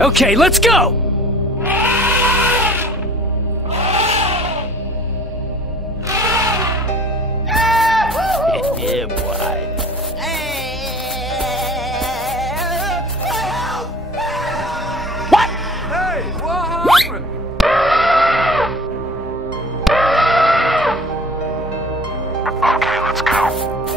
Okay, let's go!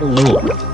Música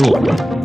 Ooh.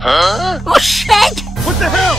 Huh? Oh shit! What the hell?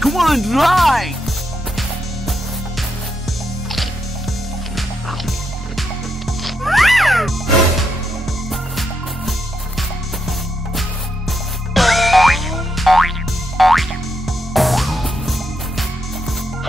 Come on, drive!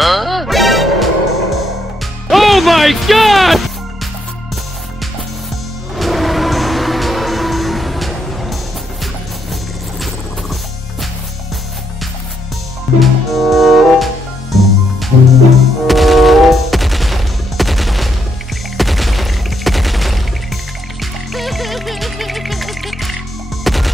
Huh? Oh my god!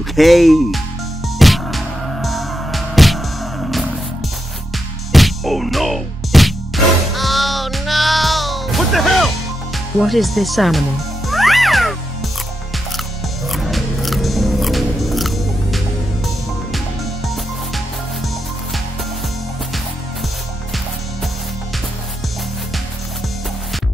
Okay. Oh no! Oh no! What the hell? What is this animal?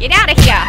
Get out of here!